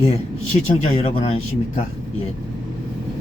예, 시청자 여러분 안녕하십니까? 예,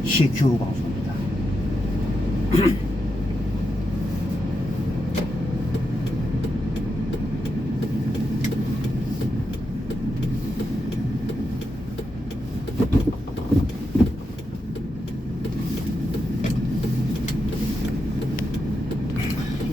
CQ 방송입니다.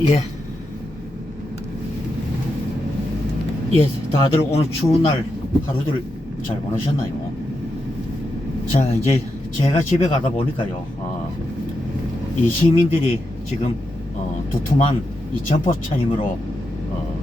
예. 예, 다들 오늘 추운 날 하루들 잘 보내셨나요? 자, 이제 제가 집에 가다 보니까요, 어, 이 시민들이 지금 어, 두툼한 이 점퍼 차림으로 어,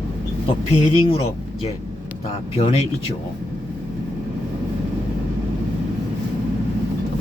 또 페링으로 이제 다 변해 있죠.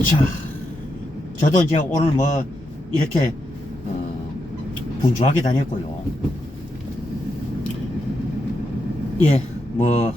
자, 저도 이제 오늘 뭐 이렇게 어, 분주하게 다녔고요. 예, 뭐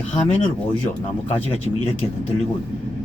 화면을 보이죠? 나뭇가지가 지금 이렇게 흔들리고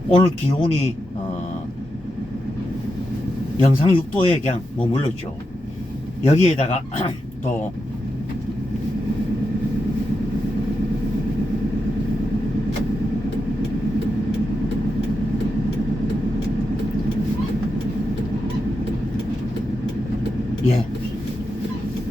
오늘 기온이 어, 영상 6도에 그냥 머물렀죠. 여기에다가 또 예.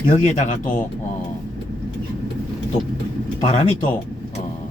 여기에다가 또, 어, 또, 바람이 또, 어,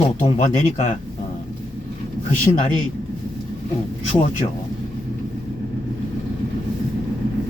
또 동반 되니까, 어, 훨씬 날이, 어, 추웠죠.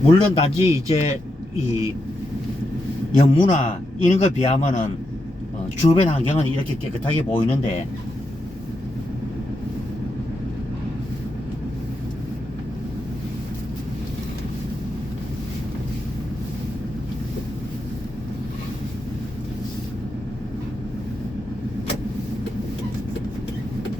물론 단지 이제, 이, 연무나 이런 거 비하면은, 어, 주변 환경은 이렇게 깨끗하게 보이는데,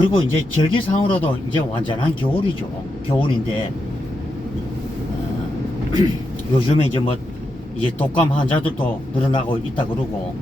그리고 이제 절기상으로도 이제 완전한 겨울이죠. 겨울인데, 어, 요즘에 이제 뭐, 이제 독감 환자들도 늘어나고 있다 그러고,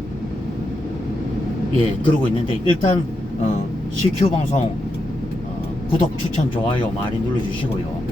예, 그러고 있는데, 일단, 어, CQ 방송, 어, 구독, 추천, 좋아요 많이 눌러주시고요.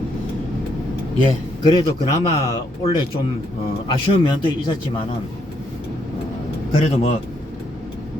예, 그래도 그나마 원래 좀, 어, 아쉬운 면도 있었지만은, 어, 그래도 뭐,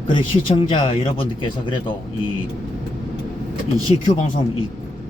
그래 시청자 여러분들께서 그래도 이, 이 CQ 방송 이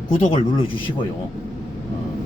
구독을 눌러 주시고요. 어,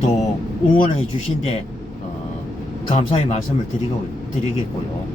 또 응원해 주신데 어, 감사의 말씀을 드리고 드리겠고요.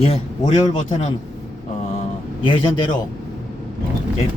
예, 월요일부터는 어, 예전대로 어, 이제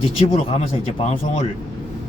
이제 집으로 가면서 이제 방송을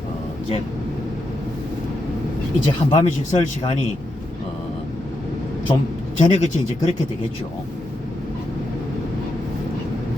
어 이제 이제 한밤에씩 쓸 시간이 어 좀 전에 그치 이제 그렇게 되겠죠.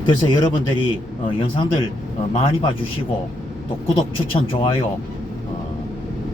그래서 여러분들이 어, 영상들 어, 많이 봐주시고 또 구독, 추천, 좋아요 어,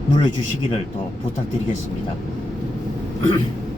눌러주시기를 또 부탁드리겠습니다.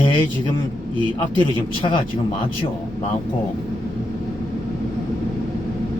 제 지금 이 앞뒤로 지금 차가 지금 많죠. 많고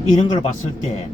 이런 걸 봤을 때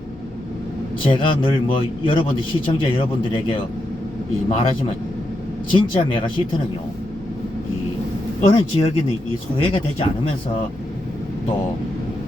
제가 늘 뭐 여러분들 시청자 여러분들에게 이 말하지만 진짜 메가시티는요 이 어느 지역에는 이 소외가 되지 않으면서 또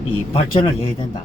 이 발전을 해야 된다.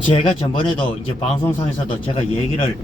제가 전번에도 이제 방송상에서도 제가 얘기를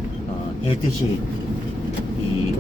어, 했듯이 이,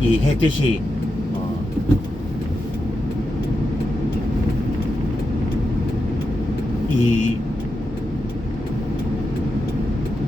이 했듯이 어, 이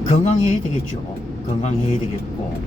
건강해야 되겠죠. 건강해야 되겠고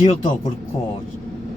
지역도 그렇고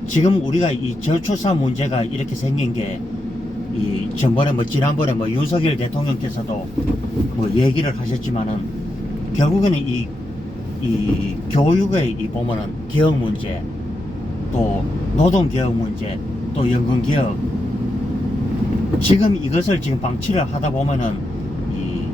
지금 우리가 이 저출산 문제가 이렇게 생긴 게 이 전번에 뭐 지난번에 뭐 윤석열 대통령께서도 뭐 얘기를 하셨지만은 결국에는 이, 이 교육의 이 보면은 개혁 문제 또 노동 개혁 문제 또 연금 개혁. 지금 이것을 지금 방치를 하다 보면은 이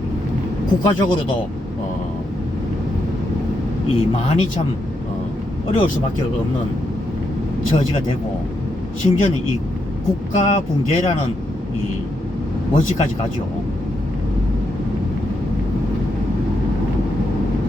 국가적으로도 어, 이 많이 참 어, 어려울 수밖에 없는 처지가 되고 심지어는 이 국가 붕괴라는 이 원칙까지 가죠.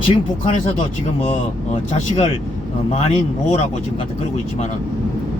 지금 북한에서도 지금 뭐 어, 자식을 어, 많이 놓으라고 지금 갖다 그러고 있지만은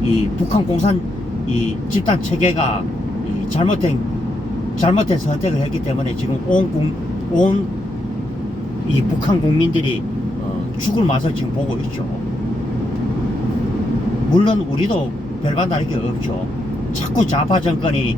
이 북한 공산 이 집단 체계가 이 잘못된 잘못된 선택을 했기 때문에 지금 온온이 북한 국민들이 어, 죽을 맛을 지금 보고 있죠. 물론 우리도 별반 다를 게 없죠. 자꾸 좌파 정권이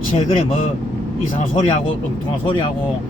최근에 뭐 이상한 소리하고 엉뚱한 소리하고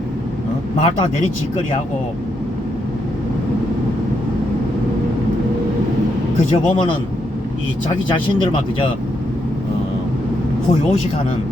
어? 말도 안 되는 짓거리하고 그저 보면은 이 자기 자신들만 그저 어, 호의호식하는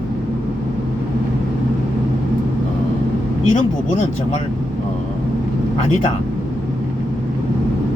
어, 이런 부분은 정말 어, 아니다.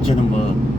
저는 뭐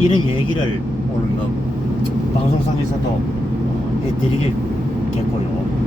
이런 얘기를 오늘 뭐 방송상에서도 어, 해드리겠고요.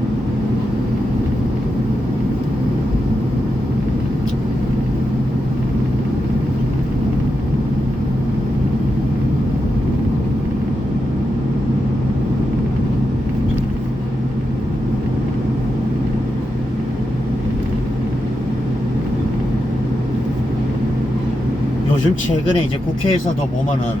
요즘 최근에 이제 국회에서도 보면은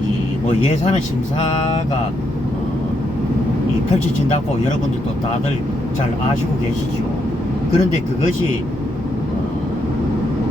이 뭐 예산의 심사가 어, 이 펼쳐진다고 여러분들도 다들 잘 아시고 계시죠. 그런데 그것이 어,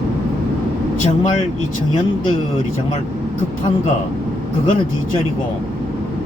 정말 이 청년들이 정말 급한 거 그거는 뒷전이고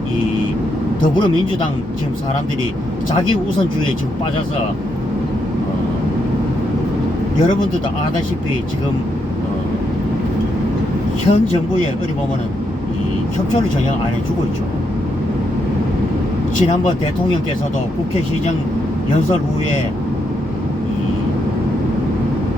이 더불어민주당 지금 사람들이 자기 우선주의에 지금 빠져서 어, 여러분들도 아다시피 지금 어, 현 정부의 어디 보면은 이 협조를 전혀 안 해주고 있죠. 지난번 대통령께서도 국회 시정 연설 후에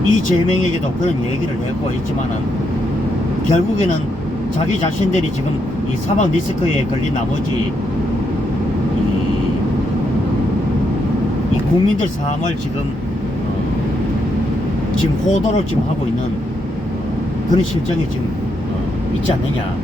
이재명에게도 그런 얘기를 했고 있지만은 결국에는 자기 자신들이 지금 이 사망 리스크에 걸린 나머지 이, 이 국민들 삶을 지금 어, 지금 호도를 지금 하고 있는 어, 그런 실정이 지금 어, 있지 않느냐.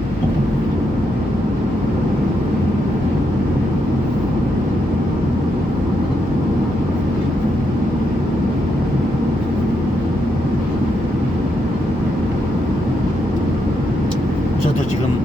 저도 지금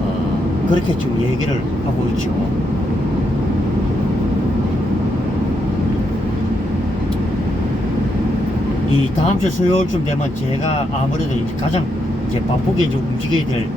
어, 그렇게 지금 얘기를 하고 있죠. 이 다음 주 수요일쯤 되면 제가 아무래도 이제 가장 이제 바쁘게 이제 움직여야 될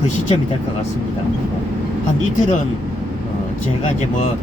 그 시점이 될 것 같습니다. 한 이틀은 어, 제가 이제 뭐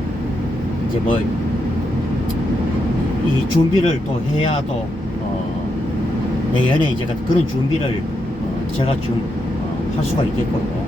이제 뭐 이 준비를 또 해야 또 어, 내년에 이제 그런 준비를 어, 제가 어, 할 수가 있겠고요.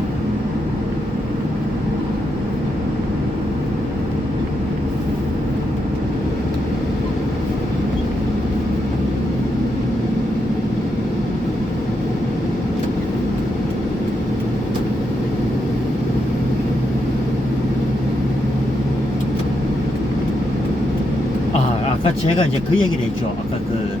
아, 아까 제가 이제 그 얘기를 했죠. 아까 그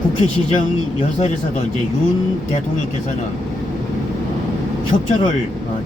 국회 시정 연설에서도 이제 윤 대통령께서는 어, 협조를 어,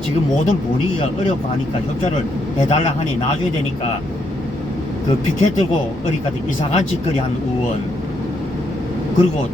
지금 모든 분위기가 어렵고 하니까 협조를 해달라 하니 나중에 되니까 그 피켓 들고 어리까 이상한 짓거리 한 의원 그리고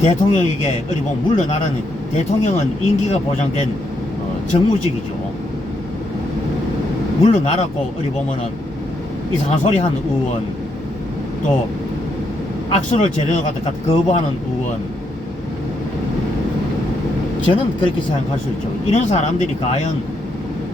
대통령에게 어리 보면 물러나라는 대통령은 임기가 보장된 어, 정무직이죠. 물러나라고 어리 보면은 이상한 소리 하는 의원 또 악수를 제대로 갖다 거부하는 의원. 저는 그렇게 생각할 수 있죠. 이런 사람들이 과연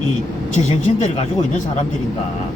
이 제정신들을 가지고 있는 사람들인가?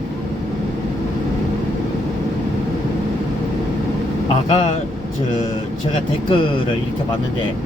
아까 저 제가 댓글을 이렇게 봤는데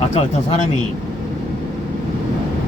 아까 어떤 사람이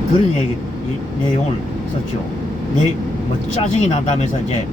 그런 얘기 이 내용을 썼죠. 내 뭐 짜증이 난다면서 이제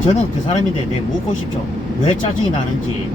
저는 그 사람인데 내 묻고 싶죠. 왜 짜증이 나는지.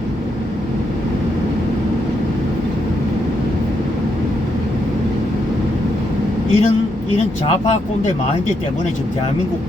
이런 이런 좌파 꼰대 마인드 때문에 지금 대한민국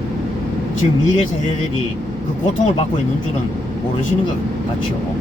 지금 미래 세대들이 그 고통을 받고 있는 줄은 모르시는 것 같죠.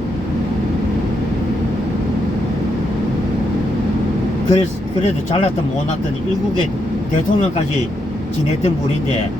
그래서 그래도 잘났든 못났든 일국의 대통령까지 지냈던 분인데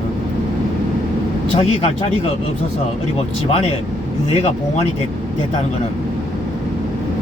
어, 자기 갈 자리가 없어서 그리고 집안에 유해가 봉환이 됐, 됐다는 거는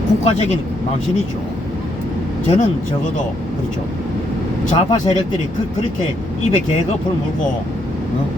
국가적인 망신이죠. 저는 적어도 그렇죠. 좌파 세력들이 그, 그렇게 입에 개거풀 물고 어?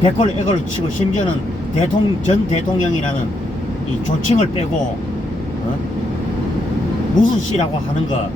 백골 애골 치고 심지어는 대통령 전 대통령이라는 이 조칭을 빼고 어? 무슨 씨라고 하는 거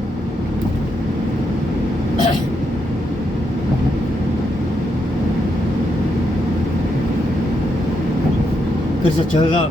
그래서 제가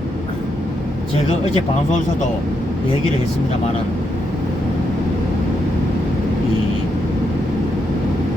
제가 어제 방송에서도 얘기를 했습니다만은 이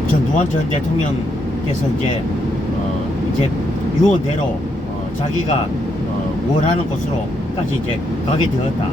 전두환 전 대통령께서 이제 어 이제 유언대로 어 자기가 어 원하는 곳으로까지 이제 가게 되었다.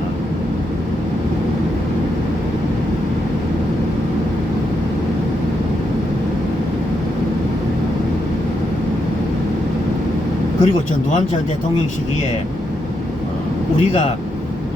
그리고 전두환 전 대통령 시기에 어, 우리가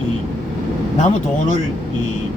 이 남은 돈을 이,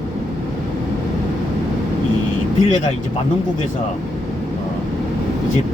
이 빌려다 이제 반농국에서 어, 이제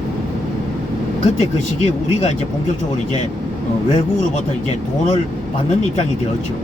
그때 그 시기에 우리가 이제 본격적으로 이제 어, 외국으로부터 이제 돈을 받는 입장이 되었죠.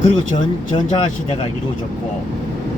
그리고 전, 전자 시대가 이루어졌고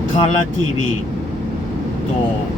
칼라 TV 또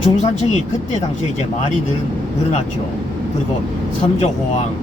중산층이 그때 당시에 이제 많이 늘, 늘어났죠. 그리고 삼조 호황,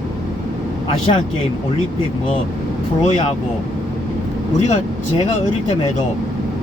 아시안 게임, 올림픽, 뭐 프로야구 우리가 제가 어릴 때만 해도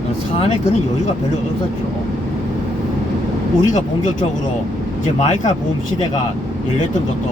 어, 삶에 그런 여유가 별로 없었죠. 우리가 본격적으로 이제 마이카 보험 시대가 열렸던 것도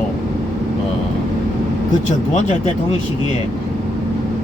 어, 그 전두환 전 대통령 시기에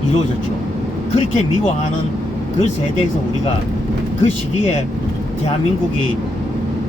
이루어졌죠. 그렇게 미워하는 그 세대에서 우리가 그 시기에 대한민국이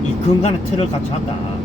이 근간의 틀을 갖췄다.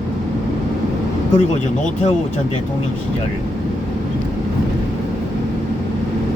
그리고 이제 노태우 전 대통령 시절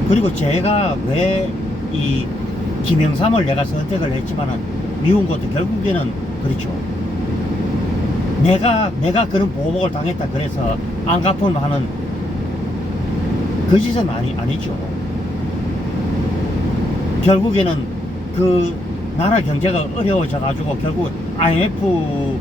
그리고 제가 왜 이 김영삼을 내가 선택을 했지만은 미운 것도 결국에는 그렇죠. 내가 내가 그런 보복을 당했다 그래서 안 갚으면 하는 그 짓은 아니 아니죠. 결국에는 그 나라 경제가 어려워져 가지고 결국 IMF 어?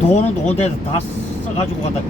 돈은 돈 데서 다 써가지고 갔다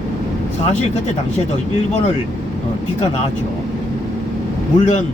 사실 그때 당시에도 일본을 어, 빚가 나왔죠. 물론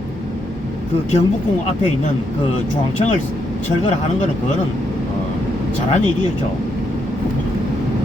그 경복궁 앞에 있는 그 중앙청을 철거를 하는 거는 그거는 어, 잘한 일이었죠.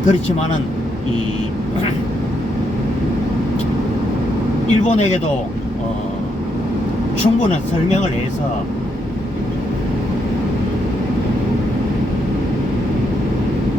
그렇지만은 이 일본에게도 어, 충분한 설명을 해서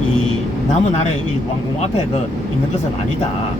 이 남은 나라의 이 왕궁 앞에 그 있는 것은 아니다.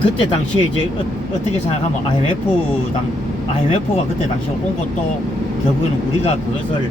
그때 당시에 이제 어, 떻게 생각하면 IMF 당 IMF가 그때 당시에 온 것도 결국에는 우리가 그것을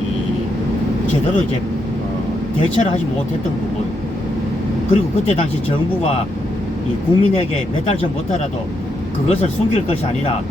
이 제대로 이제 어, 대처를 하지 못했던 부분 그리고 그때 당시 정부가 이 국민에게 몇 달 전부터라도 그것을 숨길 것이 아니라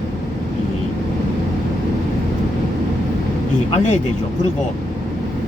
이, 이 알려야 되죠. 그리고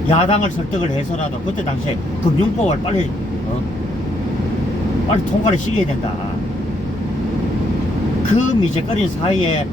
야당을 설득을 해서라도 그때 당시에 금융법을 빨리 어, 빨리 통과를 시켜야 된다. 그 미적거린 사이에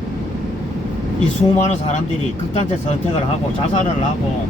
이 수많은 사람들이 극단적 선택을 하고 자살을 하고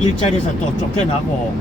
일자리에서 또 쫓겨나고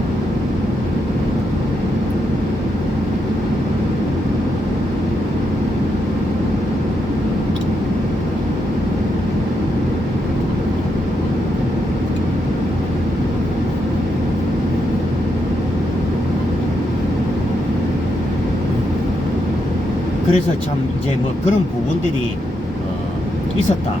그래서 참 이제 뭐 그런 부분들이 어, 있었다.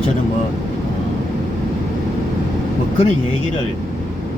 저는 뭐, 어, 뭐 그런 얘기를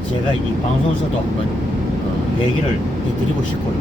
제가 이 방송에서도 한번 어, 얘기를 해드리고 싶고요.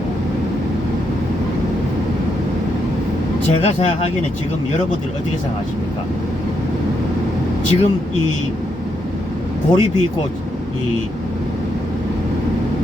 제가 생각하기에는 지금 여러분들 어떻게 생각하십니까? 지금 이 고립이 있고 이,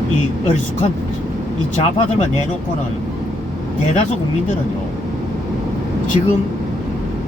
이 어리숙한 이 좌파들만 내놓고는 대다수 국민들은요 지금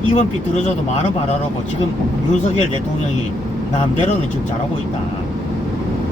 이번 삐뚤어져도 많은 바라라고 지금 윤석열 대통령이 남대로는 지금 잘하고 있다.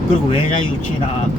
그리고 외자 유치나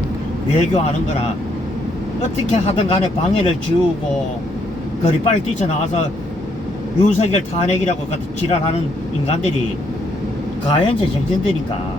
외교하는 거나 어떻게 하든 간에 방해를 지우고 거리 빨리 뛰쳐나가서 윤석열 탄핵이라고 같은 지랄하는 인간들이 가연체 정전되니까.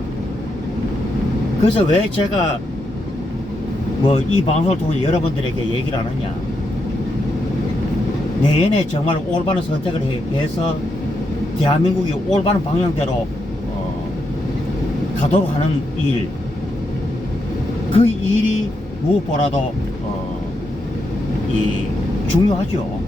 그래서 왜 제가 뭐 이 방송을 통해 여러분들에게 얘기를 안 하냐 내년에 정말 올바른 선택을 해- 해서 대한민국이 올바른 방향대로 어, 가도록 하는 일, 그 일이 무엇보다도 어, 이 중요하죠.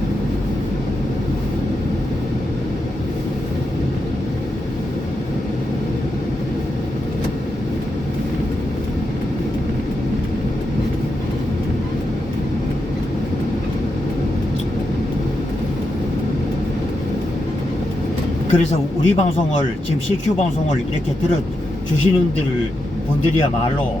그래서 우리 방송을 지금 CQ 방송을 이렇게 들어 주시는 들 분들이야말로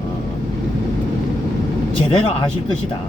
어, 제대로 아실 것이다.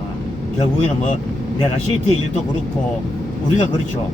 결국에는 뭐 내가 시티 일도 그렇고 우리가 그렇죠.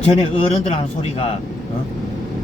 전에 어른들 하는 소리가 어?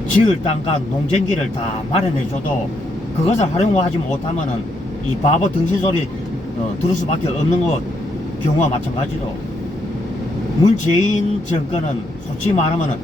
지을 땅과 농전기를 다 마련해줘도 그것을 활용하지 못하면은 이 바보 등신 소리 어, 들을 수밖에 없는 것 경우와 마찬가지로 문재인 정권은 솔직히 말하면은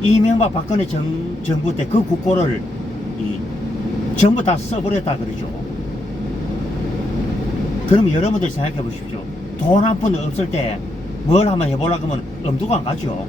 이명박 박근혜 정, 정부 때 그 국고를 이, 전부 다 써버렸다 그러죠. 그럼 여러분들 생각해 보십시오. 돈 한 푼 없을 때 뭘 한번 해보려고 하면 엄두가 안 가죠.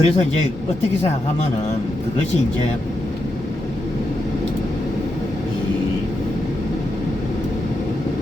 그래서 이제 어떻게 생각하면은 그것이 이제 이,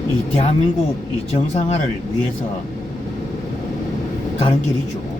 이 대한민국 이 정상화를 위해서 가는 길이죠.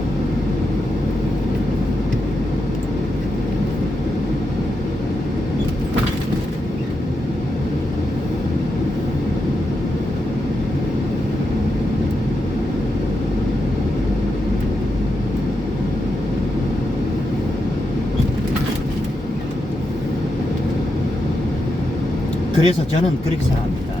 그래서 저는 그렇게 생각합니다.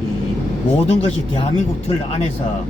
이 모든 것이 대한민국 틀 안에서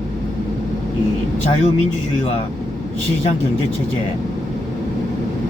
이 자유민주주의와 시장 경제 체제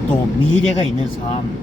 또 미래가 있는 삶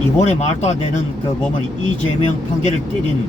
이번에 말도 안 되는 그 보면 이재명 판결을 때린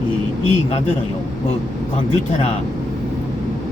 이, 이 인간들은요 뭐 광규태나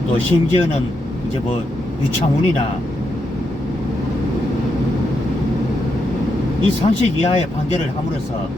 또 심지어는 이제 뭐 유창훈이나 이 상식 이하의 판결을 함으로써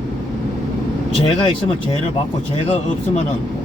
죄가 있으면 죄를 받고 죄가 없으면은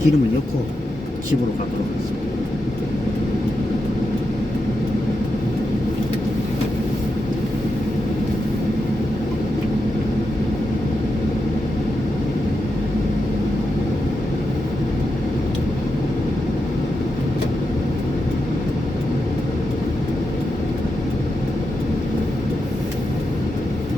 기름을 넣고 집으로 가도록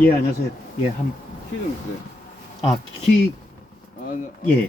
예, 안녕하세요. 예, 한, 키는 그래. 아, 키, 아, 나- 예,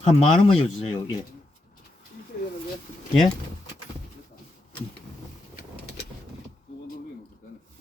한 만 원만 여주세요. 예. 있어야 되는데. 예?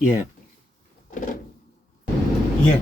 예. 예.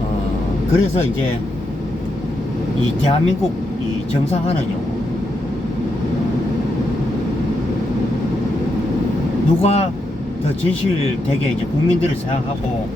어, 그래서 이제, 이 대한민국 이 정상화는요, 누가 더 진실되게 이제 국민들을 생각하고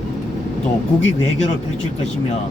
또 국익 외교를 펼칠 것이며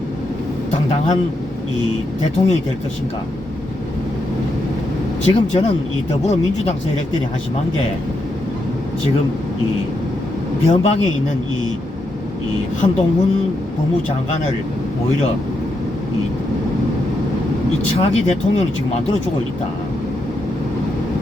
당당한 이 대통령이 될 것인가. 지금 저는 이 더불어민주당 세력들이 한심한 게 지금 이 변방에 있는 이, 이 한동훈 법무장관을 오히려 이, 이 차기 대통령을 지금 만들어주고 있다.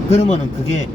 그러면은 그게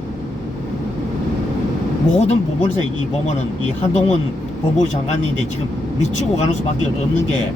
모든 부분에서 이 보면은 이 한동훈 법무장관인데 지금 미치고 가는 수밖에 없는 게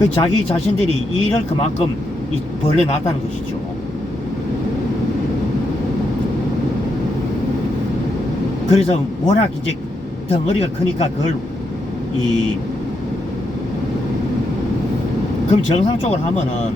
그 자기 자신들이 일을 그만큼 이 벌려놨다는 것이죠. 그래서 워낙 이제 덩어리가 크니까 그걸 이 그럼 정상적으로 하면은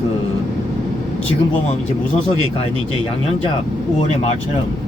그 지금 보면 이제 무소속에 가 있는 이제 양양자 의원의 말처럼 어,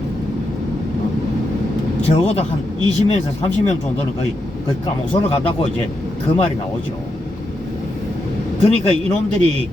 적어도 한 20명에서 30명 정도는 거의 거의 까목선을 간다고 이제 그 말이 나오죠. 그러니까 이놈들이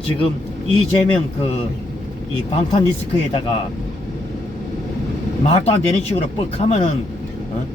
지금 이재명 그 이 방탄 리스크에다가 말도 안 되는 식으로 뻑 하면은 어?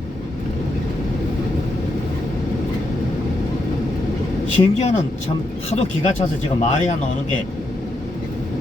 심지어는 참 하도 기가 차서 지금 말이 안 나오는 게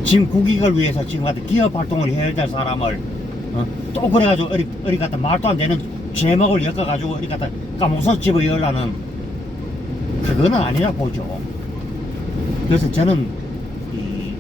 지금 국익을 위해서 지금 같은 기업 활동을 해야 될 사람을 어? 또 그래가지고 어리, 어리 갖다 말도 안 되는 제목을 엮어가지고 어리 갖다 까먹어서 집어 열라는 그거는 아니라 보죠. 그래서 저는 이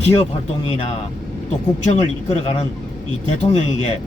기업 활동이나 또 국정을 이끌어가는 이 대통령에게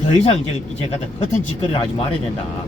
더 이상 이제 이제 갖다 허튼 짓거리를 하지 말아야 된다.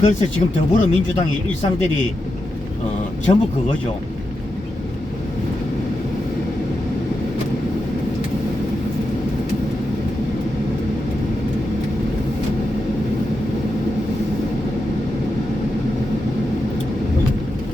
그래서 지금 더불어민주당의 일상들이 어, 전부 그거죠.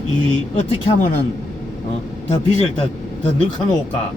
이 어떻게 하면은 어, 더 빚을 더, 더 늘어놓을까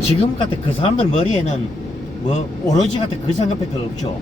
지금 같은 그 사람들 머리에는 뭐 오로지 같은 그 생각밖에 없죠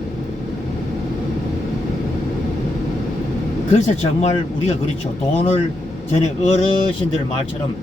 그래서 정말 우리가 그렇죠. 돈을 전에 어르신들 말처럼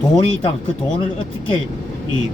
돈이 있다면 그 돈을 어떻게 이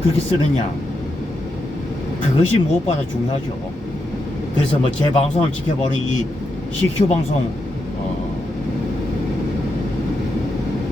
그렇게 쓰느냐. 그것이 무엇보다 중요하죠. 그래서 뭐 제 방송을 지켜보는 이 CQ 방송 어,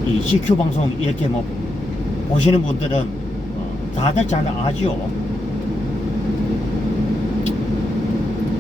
이 CQ 방송 이렇게 뭐 보시는 분들은 어, 다들 잘 아죠.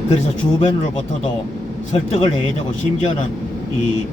그래서 주변으로부터도 설득을 해야 되고 심지어는 이,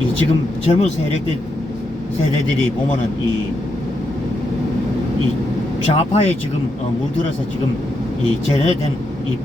이 지금 젊은 세력들 세대들이 보면은 이, 이 좌파에 지금 어, 물들어서 지금 이 제대된 이,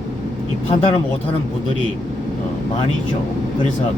이 판단을 못하는 분들이 어, 많이 있죠. 그래서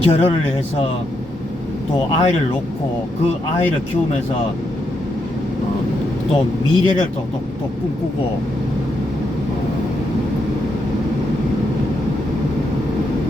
결혼을 해서 또 아이를 놓고 그 아이를 키우면서 어, 또 미래를 또, 또, 또 꿈꾸고 어,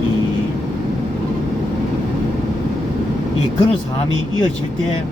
이, 이 그런 삶이 이어질 때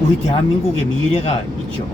우리 대한민국의 미래가 있죠.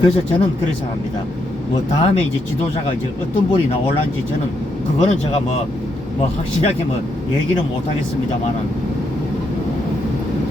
그래서 저는 그래서 합니다. 뭐 다음에 이제 지도자가 이제 어떤 분이 나올란지 저는 그거는 제가 뭐, 뭐 확실하게 뭐 얘기는 못 하겠습니다만은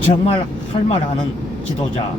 정말 할 말 하는 지도자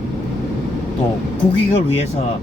또 국익을 위해서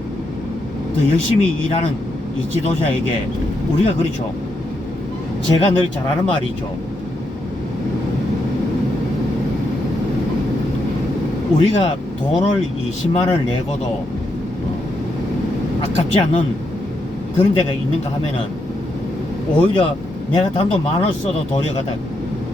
더 열심히 일하는 이 지도자에게 우리가 그렇죠. 제가 늘 잘하는 말이죠. 우리가 돈을 20만 원을 내고도 어, 아깝지 않는 그런 데가 있는가 하면은 오히려 내가 단돈 만 원 써도 도려가다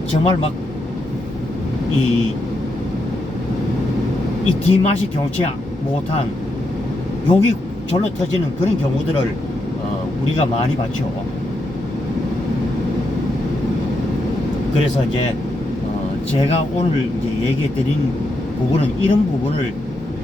정말 막 이 이 뒷맛이 경치 못한 욕이 절로 터지는 그런 경우들을 어, 우리가 많이 봤죠. 그래서 이제 어, 제가 오늘 이제 얘기해 드린 부분은 이런 부분을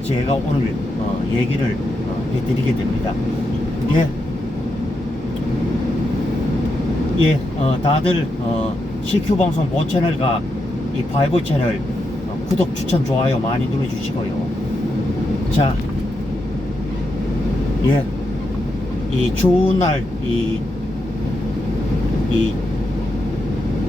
제가 오늘 어, 얘기를 어, 해드리게 됩니다. 예, 예, 어, 다들 어, CQ 방송 본 채널과 이 바이브 채널 어, 구독, 추천, 좋아요 많이 눌러주시고요. 자, 예, 이 추운 날, 이, 이,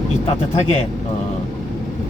이 따뜻하게, 어,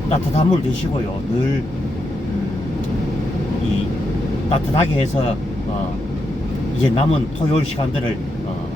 따뜻한 물 드시고요. 늘, 음, 이, 따뜻하게 해서, 어, 이제 남은 토요일 시간들을, 어,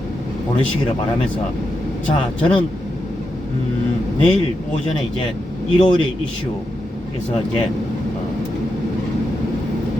보내시기를 바라면서, 자, 저는, 음, 내일 오전에 이제 일요일의 이슈에서 이제, 어,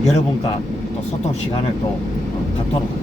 여러분과 또 소통 시간을 또 어, 갖도록.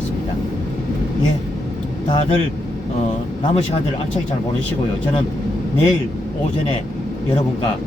예, 다들 어, 남은 시간들 알차게 잘 보내시고요. 저는 내일 오전에 여러분과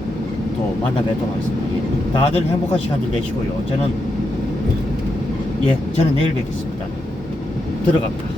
또 만나 뵙도록 하겠습니다. 예, 다들 행복한 시간들 되시고요. 저는 예, 저는 내일 뵙겠습니다. 들어갑니다.